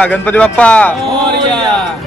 चला गणपती बाप्पा. मोरया.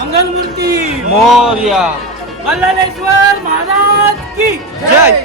मंगलमूर्ती. मोर्या. मल्लालेश्वर महाराज की जय.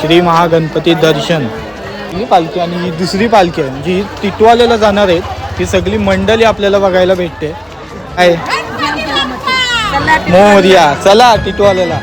श्री महागणपती दर्शन. ही पालखी आणि ही दुसरी पालखी आहे. जी टिटवालेला जाणार आहेत ही सगळी मंडळी आपल्याला बघायला भेटते. आहे. मोर्या. चला टिटवालेला.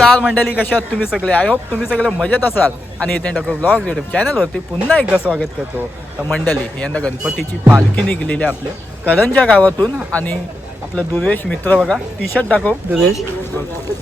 नमस्कार मंडळी कशा आहात तुम्ही सगळे? आय होप तुम्ही सगळे मजेत असाल. आणि इथे डॉक्टर ब्लॉग युट्यूब चॅनलवरती पुन्हा एकदा स्वागत करतो. तर मंडळी यंदा गणपतीची पालखी निघलेली आहे आपल्या. करंजा गावातून आणि आपलं दुर्वेश मित्र बघा टी शर्ट दाखव. दुर्वेश.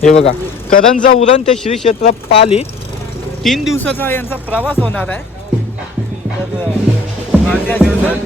हे बघा करंजा उरण ते श्री क्षेत्र पाली. तीन दिवसाचा यांचा प्रवास होणार आहे.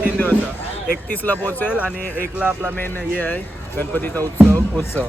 तीन दिवस एकतीस ला पोहोचेल आणि एकला आपला मेन हे आहे गणपतीचा उत्सव. उत्सव.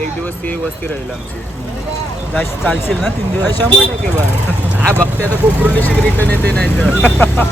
एक दिवस ती वस्ती राहील आमची. चालशील ना तीन दिवस? शंभर टक्के हा बघते आता कोपरुलीशी रिटर्न येते नाही तर.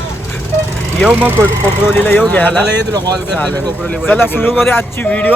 येऊ मग कोपरोलीला येऊ घ्यायला. ये तुला कॉल चालेल. कोपरोली चला सुरू करूया आजची व्हिडिओ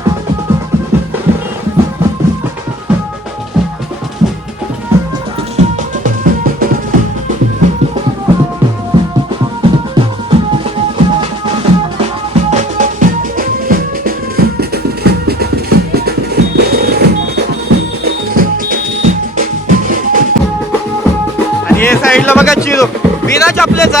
चिरू चपलेचा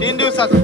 तीन दिवसाचा.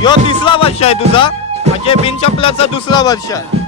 यो तिसरा वर्ष आहे तुझा. म्हणजे बिन दुसरा वर्ष आहे.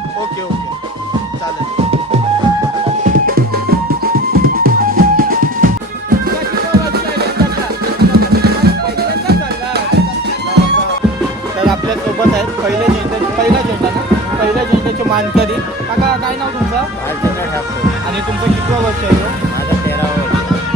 पहिल्या झेंड्याचे मानकरी. काका काय नाव तुमचं? आणि तुमचं कितवा वर्ष आहे ह्यो?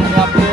आणि आपले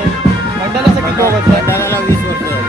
मंडळाचं कितवा वर्ष आहे?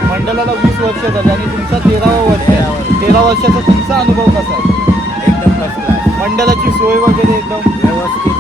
मंडळाला वीस वर्ष झाले. आणि तुमचा तेरावा वर्ष आहे. तेरा वर्षाचा तुमचा अनुभव कसा आहे? मंडळाची सोय वगैरे एकदम? एकदम व्यवस्थित?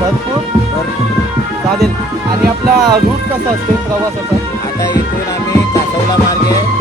भरपूर. चालेल. आणि आपला रूट कसा असतो प्रवासाचा? आता इथून आम्ही कासवला मार्गे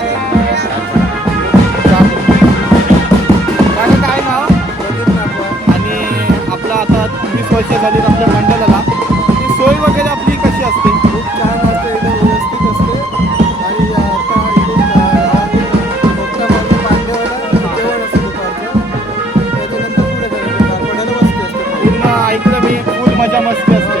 मजा मस्ती असते.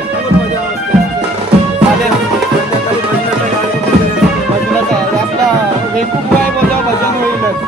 आपला आहे भजन होईलच.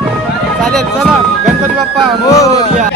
चालेल चला. गणपती बाप्पा मोरया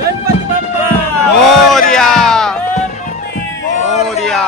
गणपती बाप्पा! मोरया मोरया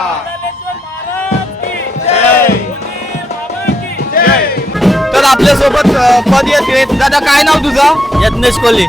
तर आपल्यासोबत पद येते दादा काय नाव तुझं? यज्ञेश कोहली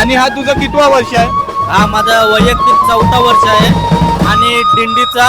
आणि हा तुझं कितवा वर्ष आहे? हा माझा वैयक्तिक चौथा वर्ष आहे आणि दिंडीचा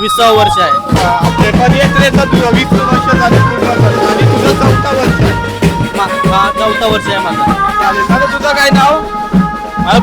विसावा वर्ष आहे. आपले पदयात्रेचं तुझं वीस वर्ष झालं पूर्ण झालं आणि तुझं चौथा वर्ष आहे. मा- हा चौथा वर्ष आहे माझा. चालेल दादा तुझं काय नाव?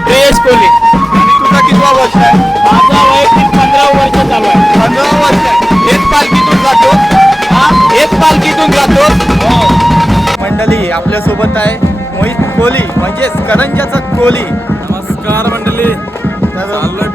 प्रियेश कोहली. आणि तुझा कितवा वर्ष आहे? माझा वैयक्तिक पंधरा वर्ष चालू आहे. पंधरा वर्ष आहे. हेच पालखीतून जातो? हा? हेच पालखीतून जातो? मंडळी आपल्यासोबत आहे मोहित कोहली म्हणजेच करंजाचा कोहली.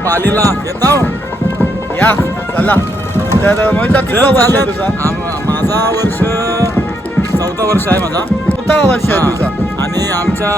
पालीला येतो या चला. तर मोहिता किती वर्ष आहे तुझा? माझा वर्ष चौथा वर्ष आहे माझा. चौथा वर्ष आहे तुझा. हा. आणि आमच्या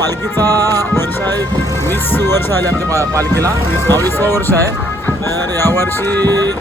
पालखीचा वर्ष आहे वीस वर्ष आले आमच्या पा- पालखीला. हा विसवा वर्ष आहे. तर यावर्षी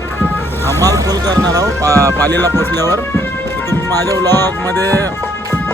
धमाल फुल करणार आहोत पा पालीला पोचल्यावर. तर तुम्ही माझ्या ब्लॉगमध्ये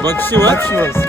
बक्षीवर. लक्ष्मीवंश.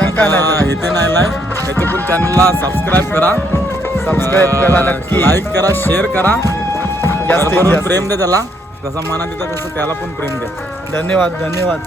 शंका नाही. इथे नाही लाय. त्याचे पण चॅनलला सबस्क्राईब करा. सबस्क्राईब करा नक्की. लाईक करा शेअर करा. भरभरून. प्रेम द्या त्याला. जसा मनात येतं तसं त्याला पण प्रेम द्या धन्यवाद धन्यवाद.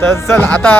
तर चल आता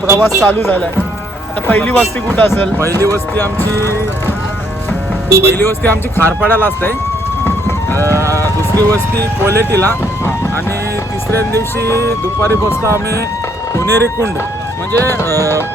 प्रवास चालू झालाय. आता पहिली वस्ती कुठं असेल? पहिली वस्ती आमची पहिली वस्ती आमची खारपाड्याला असते. दुसरी वस्ती कोलेटीला. आणि तिसऱ्या दिवशी दुपारी पोचता आम्ही पुणेरी कुंड. म्हणजे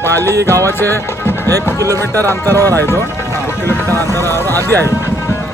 पाली गावाचे एक किलोमीटर अंतरावर आहे तो. किलोमीटर अंतरावर आधी आहे.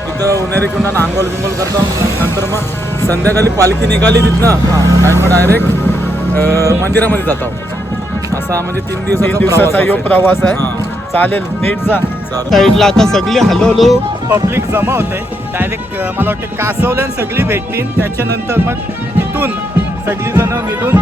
तिथं उन्हेरी कुंडानं आंघोळ बिंगोल करतो. नंतर मग संध्याकाळी पालखी निघाली तिथनं. आणि मग डायरेक्ट मंदिरामध्ये जातो असा म्हणजे तीन तीन दिवसाचा दिवसाचा प्रवास यो. प्रवास आहे. हां. चालेल नीट जा. साईडला आता सगळी हळूहळू पब्लिक जमा होते. डायरेक्ट मला वाटतं कासवल्यान सगळी भेटतील. त्याच्यानंतर मग इथून सगळी जण मिळून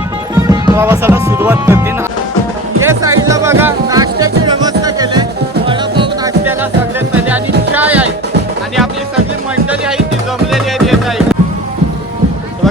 प्रवासाला सुरुवात करतील. या साईडला बघा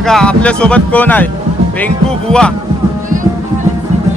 बघा आपल्यासोबत कोण आहे? वेंकू बुवा.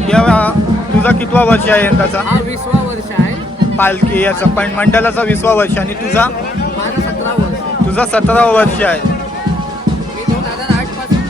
या तुझा कितवा वर्ष आहे यंदाचा? हा विसवा वर्ष आहे. पालखी याचा पण मंडळाचा विसवा वर्ष. आणि तुझा? माझं सतरा वर्ष. तुझा सतरावा वर्ष आहे. मी दोन हजार आठपासून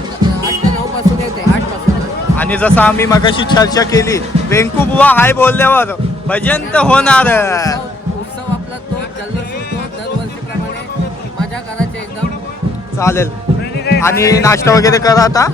आठ ते नऊ पासून येते आठपासून. आणि जसं आम्ही मगाशी चर्चा केली वेंकू बुवा हाय बोलल्यावर भजन तर होणार. उत्सव उत्सव आपला तो जल्लोष होतो दरवर्षीप्रमाणे. मजा करायची एकदम चालेल. आणि नाश्ता वगैरे करा आता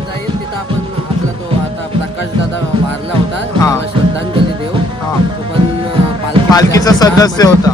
जाईल तिथं आपण आपला तो आता प्रकाश दादा वारला होता हा. त्याला श्रद्धांजली देऊ हा. तो पण पालखी पालखीचा सदस्य होता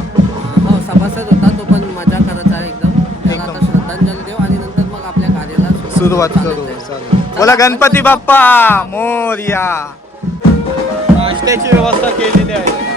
हो सभासद होता तो पण मजा करायचा आहे एकदम त्याला आता एकदम. श्रद्धांजली देऊ आणि नंतर मग आपल्या कार्याला सुरुवात करू. चालेल. बोला गणपती बाप्पा मोर्या नाश्त्याची व्यवस्था केलेली आहे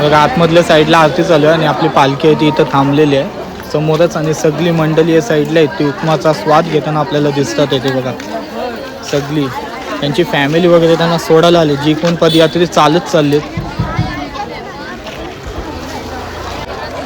बघा आतमधल्या साईडला आरती चालू आहे आणि आपली पालखी आहे ती इथं थांबलेली आहे. समोरच आणि सगळी मंडळी या साईडला आहे ती उपमाचा स्वाद घेताना आपल्याला दिसतात येते बघा. सगळी. त्यांची फॅमिली वगैरे त्यांना सोडायला आली. जी कोण पदयात्री चालत चाललीत.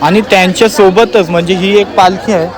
आणि त्यांच्यासोबतच म्हणजे ही एक पालखी आहे.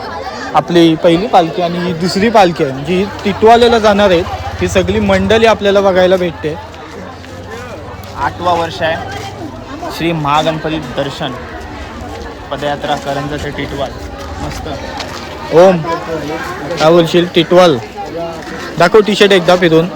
आपली पहिली पालखी आणि ही दुसरी पालखी आहे. म्हणजे ही टिटवालेला जाणार आहेत ही सगळी मंडळी आपल्याला बघायला भेटते. आठवा वर्ष आहे. श्री महागणपती दर्शन पदयात्रा करंजा ते टिटवाल. मस्त. ओम. काय बोलशील टिटवाल. दाखव टी शर्ट एकदा फिरून.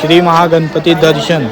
श्री महागणपती दर्शन.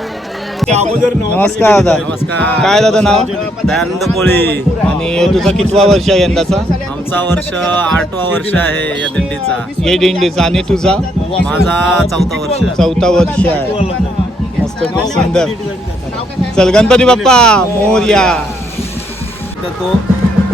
नमस्कार दादा. नमस्कार. काय दादा नाव? दयानंद कोळी. आणि तुझा कितवा वर्ष आहे यंदाचा? आमचा वर्ष आठवा वर्ष आहे या दिंडीचा. ये दिंडीचा. आणि तुझा? माझा चौथा वर्ष चौथा वर्ष आहे. मस्त खूप सुंदर. चल गणपती बाप्पा मोर्या. तर तो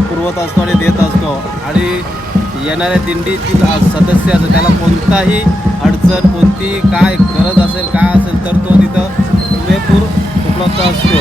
पुरवत असतो आणि देत असतो. आणि येणाऱ्या दिंडीतील सदस्य असो त्याला कोणताही अडचण कोणती काय गरज असेल काय असेल तर तो तिथं पुरेपूर उपलब्ध असतो.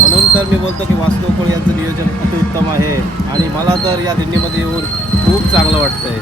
म्हणून तर मी बोलतो की वास्तव कोळ यांचं नियोजन अतिउत्तम आहे. आणि मला तर या दिंडीमध्ये येऊन खूप चांगलं वाटतंय.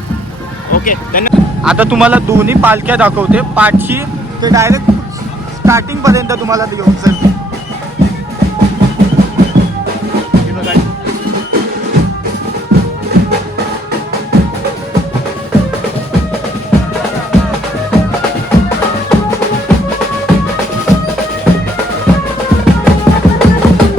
ओके धन्यवाद. आता तुम्हाला दोन्ही पालख्या दाखवते. पाठची ते डायरेक्ट स्टार्टिंग पर्यंत तुम्हाला घेऊन चलते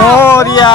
मोर्या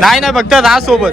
नाही नाही फक्त राहा सोबत.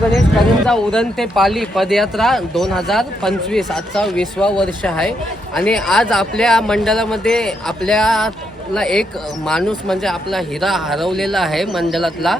गणेश करंजा उरण ते पाली पदयात्रा दोन हजार पंचवीस आजचा विसवा वर्ष आहे. आणि आज आपल्या मंडळामध्ये आपल्याला एक माणूस म्हणजे आपला हिरा हरवलेला आहे मंडळातला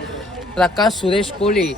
प्रकाश सुरेश कोळी.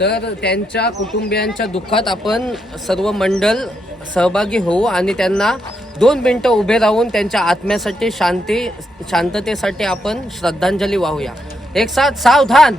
तर त्यांच्या कुटुंबियांच्या दुःखात आपण सर्व मंडल सहभागी होऊ आणि त्यांना दोन मिनटं उभे राहून त्यांच्या आत्म्यासाठी शांती शांततेसाठी आपण श्रद्धांजली वाहूया. एक साथ सावधान!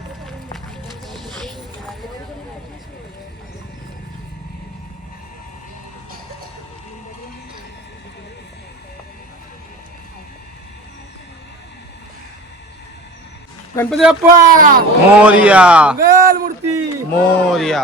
गणपती बाप्पा मोर्या मंगल मूर्ती मोर्या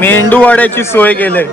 मेंदू वड्याची सोय केली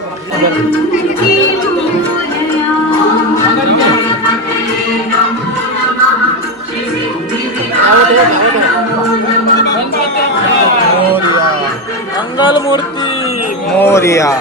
मंगल मूर्ती मोर्या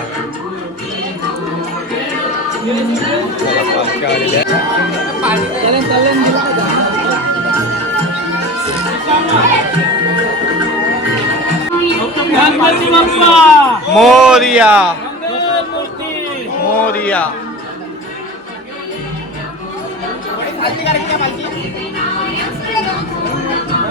मोर्या मंगल मूर्ती मोर्या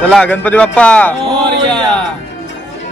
चला गणपती बाप्पा मोरया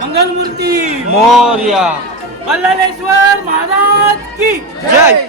मंगल मूर्ती मोर्या मल्लालेश्वर महाराज की जय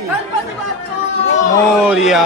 मोर्या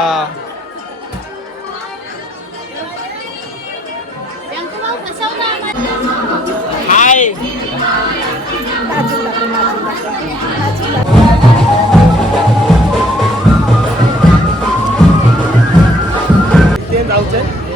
हाय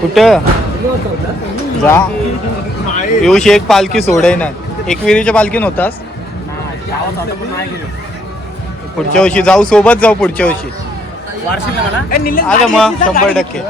कुठं? जा. येऊशी एक पालखी सोडाय ना. एकविरीच्या पालखीन होतास? पुढच्या वर्षी जाऊ सोबत जाऊ पुढच्या वर्षी. अरे मग शंभर टक्के.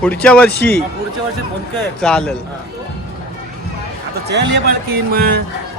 पुढच्या वर्षी. चालेल.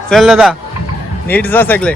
चल दादा नीट जा सगळे.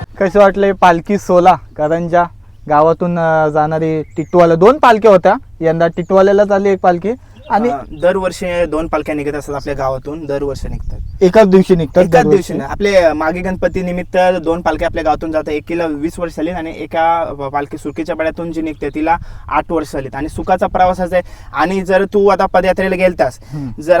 कसं वाटलंय पालखी सोला करंजा? गावातून अं, जाणारी टिटवाला दोन पालख्या होत्या. यंदा टिटवाल्याला चालली एक पालखी. आणि दरवर्षी दोन पालख्या निघत असतात आपल्या गावातून दरवर्षी निघतात. एकाच दिवशी निघतात एकाच. दिवशी. आपले मागे गणपती निमित्त दोन पालख्या आपल्या गावातून जातात एकीला वीस वर्ष झाली आणि एका पालखी सुरकीच्या पाड्यातून जी निघते तिला आठ वर्ष झालीत आणि सुखाचा प्रवास आहे आणि जर तू आता पदयात्रेला गेलतास जर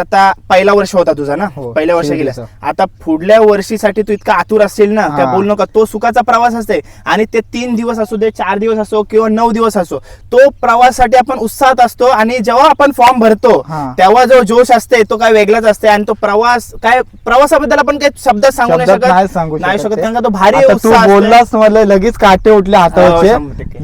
आता पहिला वर्ष होता तुझा ना हो, पहिल्या वर्ष गेलास. आता पुढल्या वर्षीसाठी तू इतका आतुर असेल ना काय हा. बोलू नका तो सुखाचा प्रवास असते आणि ते तीन दिवस असू दे चार दिवस असो किंवा नऊ दिवस असो तो प्रवासासाठी आपण उत्साहात असतो आणि जेव्हा आपण फॉर्म भरतो हा. तेव्हा जो जोश असते तो काय वेगळाच असते आणि तो प्रवास काय प्रवासाबद्दल आपण काही शब्दात सांगू नाही शब्दात नाही शकत सांगू नाही शकत ते. कारण का तो भारी आता तू उत्साह असतो. बोललास मला लगेच काटे उठले हो, शंभर हातावरचे टक्के.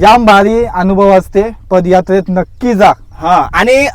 जाम भारी अनुभव असते पदयात्रेत नक्की जा हा आणि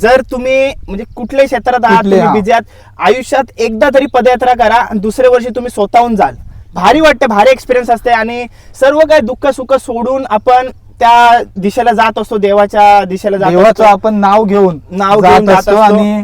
जर तुम्ही म्हणजे कुठल्याही क्षेत्रात आहात कुठले, तुम्ही हा. busy आहात आयुष्यात एकदा तरी पदयात्रा करा आणि दुसऱ्या वर्षी तुम्ही स्वतःहून जाल भारी वाटते भारी एक्सपिरियन्स असते आणि सर्व काही दुःख सुख सोडून आपण त्या दिशेला जात असतो देवाच्या दिशेला जात देवाचं असतो आपण नाव घेऊन नाव घेऊन जात असतो. आणि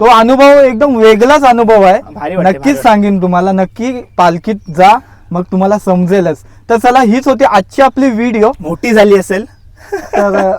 तो अनुभव एकदम वेगळाच अनुभव आहे. भारी वाटते, नक्कीच सांगेन तुम्हाला. नक्की पालखीत जा मग तुम्हाला समजेलच. तर चला हीच होती आजची आपली व्हिडिओ. मोठी झाली असेल. तर अ,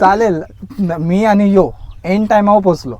चालेल. न- मी आणि यो एन टाइमावर पोचलो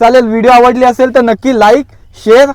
चालेल व्हिडिओ आवडली असेल तर नक्की लाईक शेअर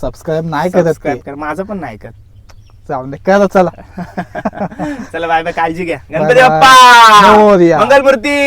सबस्क्राईब नाही करत सबस्क्राईब. कर. माझं पण नाही कर जाऊ दे करा चला. चला बाय बाय काळजी घ्या. गणपती. बाप्पा! मोरया. मंगलमूर्ती!